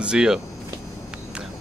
Zio.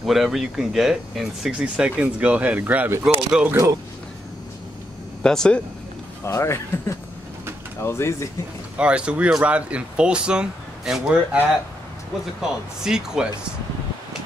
Whatever you can get in 60 seconds, go ahead, grab it. Go, go, go. That's it? Alright. that was easy. All right, so we arrived in Folsom, and we're at what's it called? SeaQuest.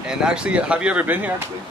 And actually, have you ever been here? Actually,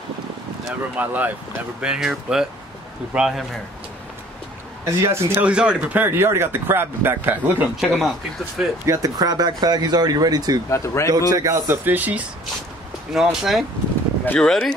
Never in my life. Never been here, but we brought him here. As you guys can tell, he's already prepared. He already got the crab backpack. Look at him. Check him out. Keep the fit. You got the crab backpack. He's already ready to Got the go boots. check out the fishies. You know what I'm saying? You ready?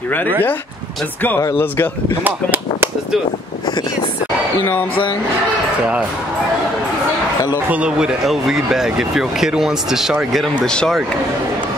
You ready? Yeah. Let's go. All right, let's go. Come on, come on. Let's do it. You know what I'm saying? Yeah. Hello. Pull up with an LV bag. If your kid wants the shark, get him the shark.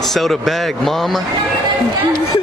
Sell the bag, mama.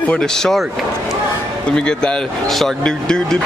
For the shark. Let me get that shark dude, dude, dude.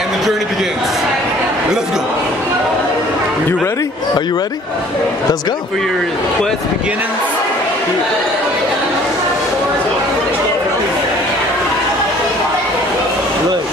And the journey begins. Let's go. You ready? Are you ready? Let's go. For your quest beginnings. Look.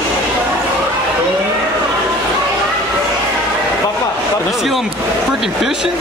Papa, Papa. You see them freaking fishing?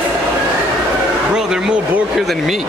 Bro, they're more borker than me.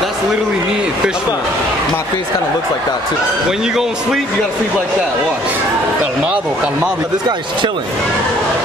That's literally me and fish food. My face kind of looks like that too. When you go to sleep, you gotta sleep like that. Watch. Calmado, calmado. This guy's chilling.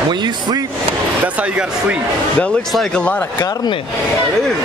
When you sleep, that's how you gotta sleep. That looks like a lot of carne. It is.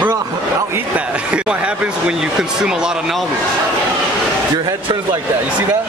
Bro, I'll eat that. what happens when you consume a lot of knowledge? Your head turns like that. You see that?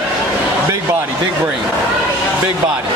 Big body, big brain. Big body.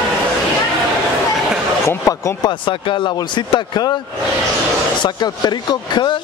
Compa, compa, saca la bolsita acá. Saca el perico acá.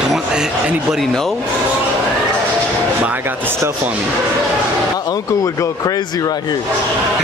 Don't want anybody know? But I got the stuff on me. My uncle would go crazy right here.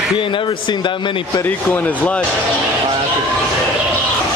He ain't never seen that many perico in his life.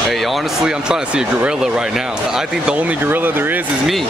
Hey, honestly, I'm trying to see a gorilla right now. I think the only gorilla there is is me.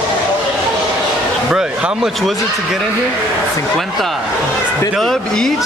Bro, how much was it to get in here? 50. Dub each?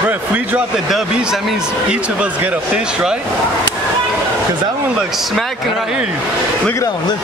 Bro, if we drop the dub each, that means each of us get a fish, right? Cause that one looks smacking right here. Look at that one, look.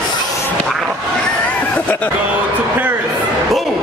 Go to Paris. Boom.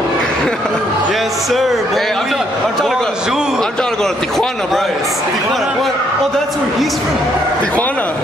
yes, sir, boy. Hey, I'm, try- I'm trying to go. I'm trying to go to Tijuana, bro. Tijuana. What? Oh, that's where he's from. Tijuana.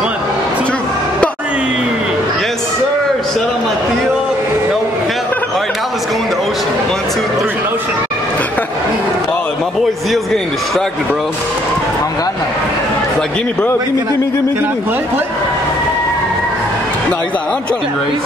One, two, three. Yes, sir. Shout out my tío. No cap. All right, now let's go in the ocean. One, two, three. Ocean, ocean. Oh, my boy Zio's getting distracted, bro. I'm gonna. He's like, gimme, bro. gimme, gimme, gimme, Can I gimme. play? Play? Nah, he's like, I'm trying to race.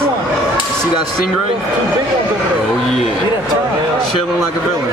See that stingray? Oh yeah. Chilling like a villain.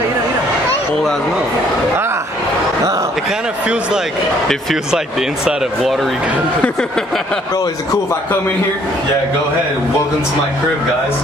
Whole ass mouth. Ah, it kind of feels like It feels like the inside of watery Bro, is it cool if I come in here? Yeah, go ahead. Welcome to my crib, guys.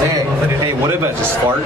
Hey, hey, what if I just fart?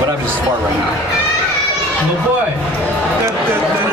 What if I just fart right now? No boy.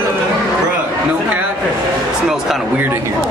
Bruh, smells kind of weird in here.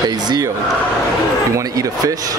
hey Zio, you want to eat a fish?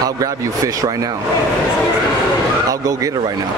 I'll grab you fish right now. I'll go get it right now.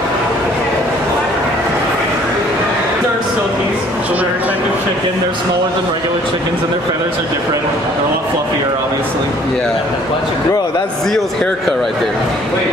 They're silkies, so they're a type of chicken. They're smaller than regular chickens, and their feathers are different. They're a lot fluffier, obviously. Yeah. Bro, that's Zio's haircut right there. Wait,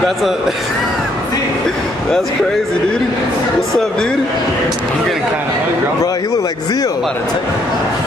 That's a. that's crazy, dude. What's up, dude? I'm getting kind of hungry. I'm Bro, he look like Zio. about to take.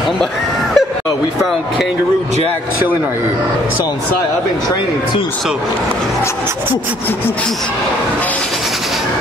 I'm about- Uh, we found Kangaroo Jack chilling right here. So on site, I've been training too, so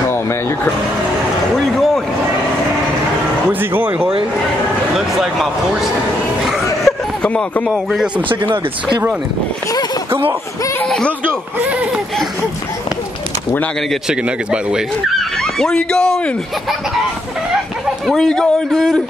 Oh man, you're. Cr- Where are you going? Where's he going, Jorge? looks like my foreskin. Come on, come on. We're gonna get some chicken nuggets. Keep running. Come on. Let's go. We're not gonna get chicken nuggets, by the way. Where are you going? Where are you going, dude?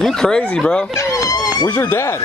You crazy, bro. Where's your dad?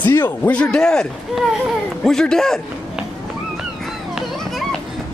Zio, where's your dad? Where's your dad?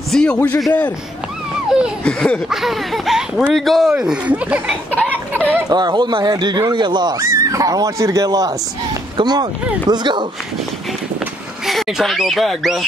Zio, where's your dad? Where are you going? All right, hold my hand, dude. You're gonna get lost. I don't want you to get lost. Come on, let's go. I ain't trying to go back, bro.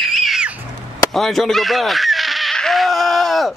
I ain't trying to go back. Ah!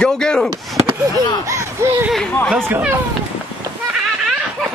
Go get him. Let's go.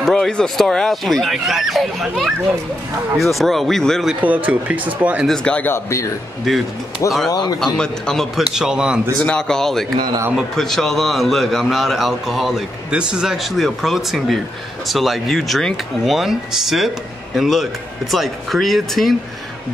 Bro, he's a star athlete. I got you, my little boy. He's a bro. We literally pulled up to a pizza spot and this guy got beer. Dude, What's all wrong with I'm you? I'm gonna put y'all on. This He's an alcoholic. No, no, I'm gonna put y'all on. Look, I'm not an alcoholic. This is actually a protein beer. So like you drink one sip and look, it's like creatine,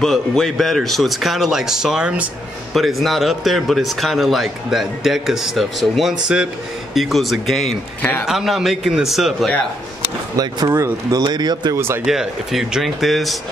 but way better. So it's kind of like SARMs, but it's not up there, but it's kind of like that Deca stuff. So one sip equals a game. Cap. I'm not making this up. Like, Cap. like for real. The lady up there was like, yeah, if you drink this,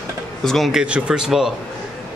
it's gonna get you first of all,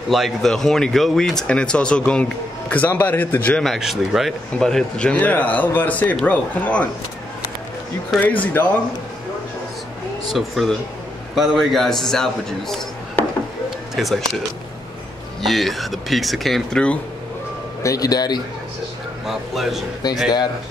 like the horny goat weeds, and it's also going. Cause I'm about to hit the gym actually, right? I'm about to hit the gym. later. Yeah, I was about to say, bro, come on. You crazy, dog? So for the By the way, guys, this is apple juice. Tastes like shit. Yeah, the pizza came through. Thank you, Daddy. My pleasure. Thanks, Hey, Dad.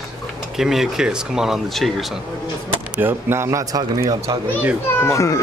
Give me a kiss. Come on, on the cheek or something. Yep. Nah, I'm not talking to you. I'm talking to you. Come on.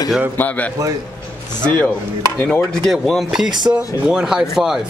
yep. My bad. Zio, in order to get one pizza, one high five.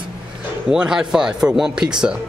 One high five for one pizza.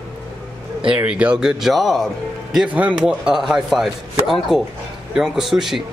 There you go. Good job. Give him one, a high five. Your uncle, your uncle Sushi.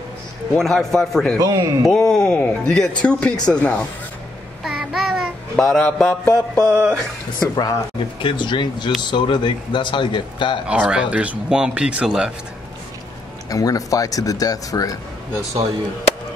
One high five for him. Boom. Boom. You get two pizzas now. Ba-da-ba-ba-ba. Super hot. If kids drink just soda, they that's how you get fat. All right, as fuck. there's one pizza left, and we're gonna fight to the death for it. That's all you.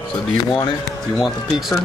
So, do you want it? Do you want the pizza?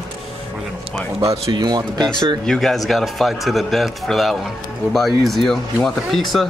We're gonna fight. What about you? You want the That's- pizza? You guys gotta fight to the death for that one. What about you, Zio? You want the pizza?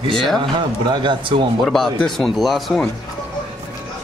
He said, Yeah? uh-huh, but I got two on. What about plate. this one, the last one?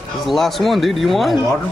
This is the last one, dude. Do you want it? Water?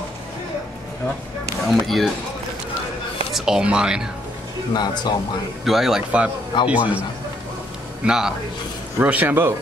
I'm gonna eat it. It's all mine. Nah, it's all mine. Do I eat like five I pieces? want it. Nah. Rochambeau.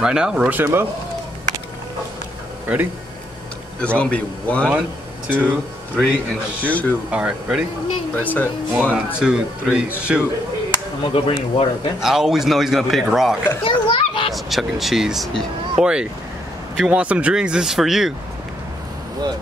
Right now, Rochambeau. Ready? It's Bro. gonna be one, One, two, three, and shoot. shoot. All right, ready? Right set. One, two, three, shoot. I'm gonna go bring you water, okay? I always know he's gonna pick rock. It's Chuck and cheese. Oi, if you want some drinks, this is for you. What?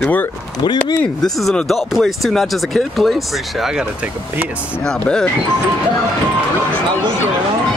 We're, what do you mean? This is an adult place too, not just a kid place. Oh, appreciate. I gotta take a piss. Yeah, I bet. I look around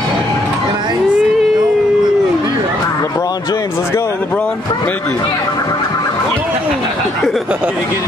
and I ain't see no beer. LeBron James, let's go, LeBron. Thank you.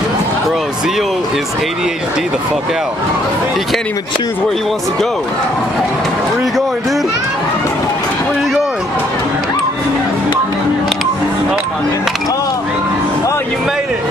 Bro, Zio is ADHD the fuck out. He can't even choose where he wants to go. Where are you going, dude? Where are you going? Oh my goodness. Oh, oh, you made it.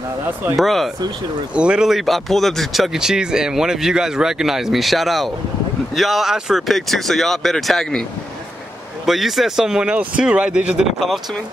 No, that's like Bruh. sushi to record. Literally, I pulled up to Chuck E. Cheese and one of you guys recognized me. Shout out. Y'all asked for a pic too, so y'all better tag me. But you said someone else too, right? They just didn't come up to me?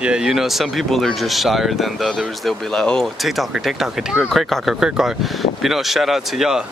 Yeah, you know, some people are just shyer than the others. They'll be like, oh, TikToker, TikToker, quick cocker, quick cocker. You know, shout out to y'all.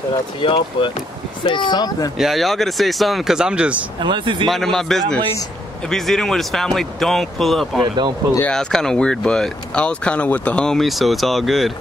Shout out to y'all, but say something. Yeah, y'all gotta say something because I'm just. Unless he's Minding my business. Family, if he's eating with his family, don't pull up on him. don't pull Yeah, that's kind of weird, but I was kind of with the homie, so it's all good.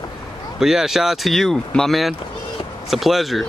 But yeah, shout out to you, my man. It's a pleasure.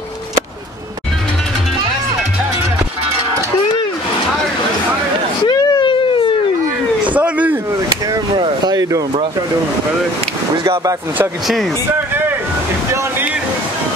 Sonny! How you doing, bro? How you doing, brother? We just got back from Chuck E. Cheese. Sir, hey, if y'all need,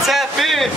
tap in.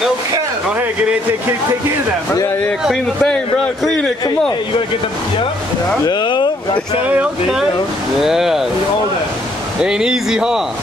No cap. Go ahead, get it. Take, take, take care of that, bro. Yeah, yeah, clean the thing, bro. Clean it. Come on. Hey, you gotta get them. Yep. Yep. Yup. Okay, okay. Yeah. All that. Ain't easy, huh?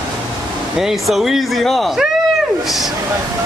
Ain't so easy, huh?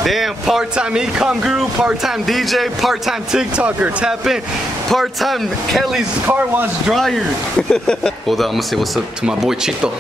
Damn, part-time ecom guru, part-time DJ, part-time TikToker. Tap in. Part-time Kelly's car wash dryer. Hold on, I'm gonna say what's up to my boy Chito.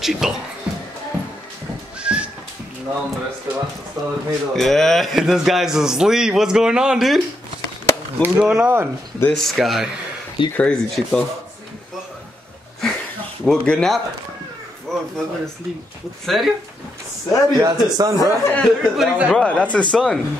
Chito. Yeah, this guy's asleep. What's going on, dude? What's going on? This guy. You crazy, Chito. What, good nap? Serio? Serio? Yeah, that's his son, bro. bro, that's his son.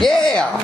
Yeah!